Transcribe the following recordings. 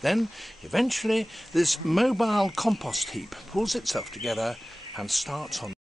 Then, eventually, this mobile compost heap pulls itself together and starts on.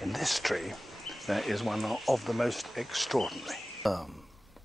In this tree, there is one of the most extraordinary. Um,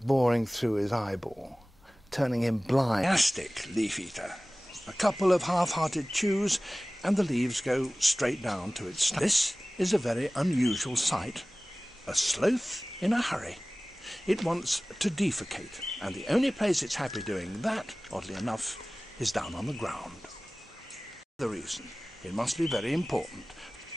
boring through his eyeball, turning him blind. Astic leaf eater. A couple of half-hearted chews, and the leaves go straight down to its. Stomach. This is a very unusual sight. A sloth in a hurry. It wants to defecate, and the only place it's happy doing that, oddly enough, is down on the ground. The reason, it must be very important.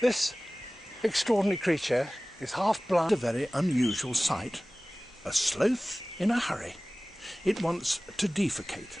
This extraordinary creature is half blind. A very unusual sight. A sloth in a hurry. It wants to defecate.